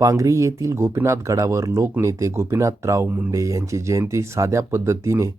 पांगरी येथील गोपीनाथ गडावर लोकनेते गोपीनाथराव मुंडे यांची जयंती साध्या पद्धतीने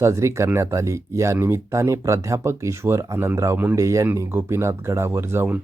साजरी करण्यात आली. या निमित्ताने प्राध्यापक ईश्वर आनंदराव मुंडे यांनी गोपीनाथ गडावर जाऊन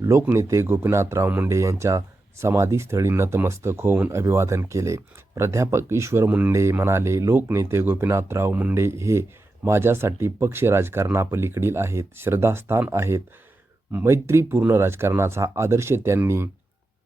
लोकनेते गोपीनाथराव मुंडे यांच्या समाधीस्थळी नतमस्तक होऊन अभिवादन केले. प्राध्यापक ईश्वर मुंडे म्हणाले लोकनेते गोपीनाथराव मुंडे हे माझ्यासाठी पक्ष राजकारणापलीकडील आहेत श्रद्धास्थान आहेत. मैत्रीपूर्ण राजकारणाचा आदर्श त्यांनी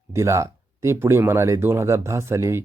दिला. ते पुढे म्हणाले दोन हजार दहा साली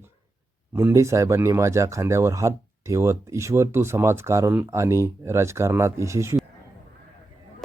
मुंडे साहेबांनी माझ्या खांद्यावर हात ठेवत ईश्वर तू समाजकारण आणि राजकारणात यशस्वी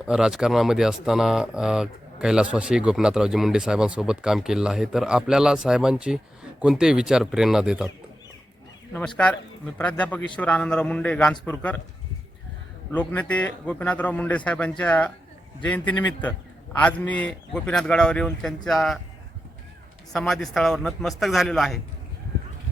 राजकारणामध्ये असताना कैलासवासी गोपीनाथरावजी मुंडे साहेबांसोबत काम केलेलं आहे. तर आपल्याला साहेबांची कोणते विचार प्रेरणा देतात? नमस्कार मी प्राध्यापक ईश्वर आनंदराव मुंडे गांजपूरकर. लोकनेते गोपीनाथराव मुंडे साहेबांच्या जयंतीनिमित्त आज मी गोपीनाथ गडावर येऊन त्यांच्या समाधीस्थळावर नतमस्तक झालेलो आहे.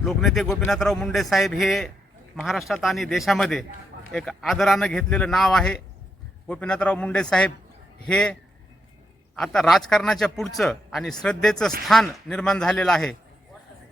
लोकनेते गोपीनाथराव मुंडे साहेब हे महाराष्ट्रात आणि देशामध्ये एक आदरानं घेतलेलं नाव आहे. गोपीनाथराव मुंडे साहेब हे आता राजकारणाच्या पुढचं आणि श्रद्धेचं स्थान निर्माण झालेलं आहे.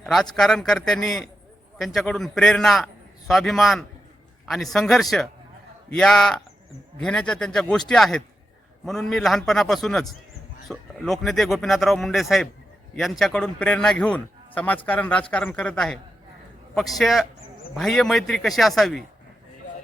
राजकारणकर्त्यांनी त्यांच्याकडून प्रेरणा स्वाभिमान आणि संघर्ष या घेण्याच्या त्यांच्या गोष्टी आहेत. म्हणून मी लहानपणापासूनच सो- लोकनेते गोपीनाथराव मुंडे साहेब यांच्याकडून प्रेरणा घेऊन समाजकारण राजकारण करत आहे. पक्ष बाह्य मैत्री कशी असावी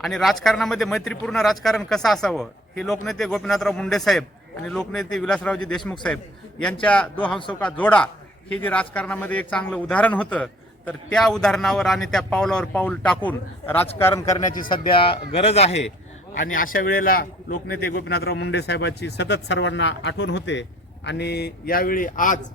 आणि राजकारणामध्ये मैत्रीपूर्ण राजकारण कसं असावं हे लोकनेते गोपीनाथराव मुंडे साहेब आणि लोकनेते विलासरावजी देशमुख साहेब यांच्या दो हंसोका जोडा हे जे राजकारणामध्ये एक चांगलं उदाहरण होतं तर त्या उदाहरणावर आणि त्या पावलावर पाऊल टाकून राजकारण करण्याची सध्या गरज आहे. आणि अशा वेळेला लोकनेते गोपीनाथराव मुंडे साहेबांची सतत सर्वांना आठवण होते आणि यावेळी आज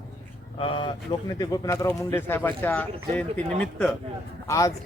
लोकनेते गोपीनाथराव मुंडे साहेबांच्या जयंतीनिमित्त आज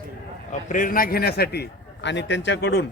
प्रेरणा घेण्यासाठी आणि त्यांच्याकडून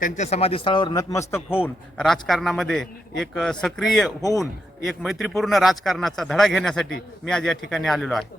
त्यांच्या समाधीस्थळावर नतमस्तक होऊन राजकारणामध्ये एक सक्रिय होऊन एक मैत्रीपूर्ण राजकारणाचा धडा घेण्यासाठी मी आज या ठिकाणी आलेलो आहे.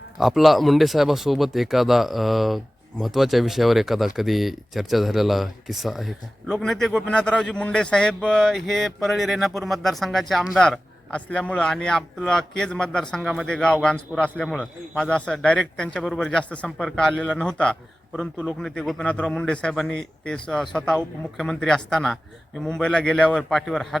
आपला मुंडे साहेबासोबत एखादा अ, महत्त्वाच्या विषयावर एखादा कधी चर्चा झालेला किस्सा आहे का? लोकनेते गोपीनाथरावजी मुंडे साहेब हे परळी रेणापूर मतदारसंघाचे आमदार. असल्यामुळं आणि आपला केज मतदारसंघामध्ये गाव गांजपूर असल्यामुळं माझा असं डायरेक्ट त्यांच्याबरोबर जास्त संपर्क आलेला नव्हता. परंतु लोकनेते गोपीनाथराव मुंडे साहेबांनी ते स- स्वतः उपमुख्यमंत्री असताना मी मुंबईला गेल्यावर पाठीवर हात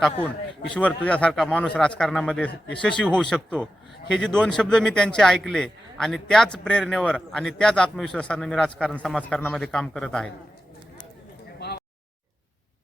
टाकून ईश्वर तुझ्यासारखा माणूस राजकारणामध्ये यशस्वी होऊ शकतो. हे जे दोन शब्द मी त्यांचे ऐकले आणि त्याच प्रेरणेवर आणि त्याच आत्मविश्वासानं मी राजकारण समाजकारणामध्ये काम करत आहे.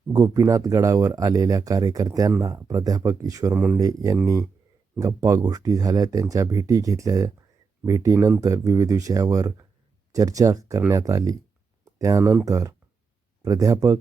गोपीनाथ गडावर आलेल्या कार्यकर्त्यांना प्राध्यापक ईश्वर मुंडे यांनी गप्पा गोष्टी झाल्या. त्यांच्या भेटी घेतल्या. भेटीनंतर विविध विषयावर चर्चा करण्यात आली. त्यानंतर प्राध्यापक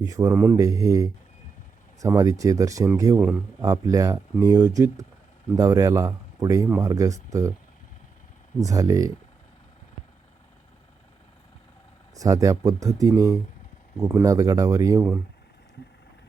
ईश्वर मुंडे हे समाधीचे दर्शन घेऊन आपल्या नियोजित दौऱ्याला पुढे मार्गस्थ झाले. साध्या पद्धतीने गोपीनाथ गडावर येऊन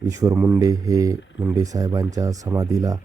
ईश्वर मुंडे हे मुंडे साहेबांच्या समाधीला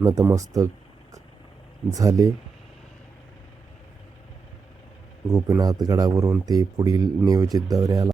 नतमस्तक झाले. गोपीनाथ गडावरून ते पुढील नियोजित दौऱ्याला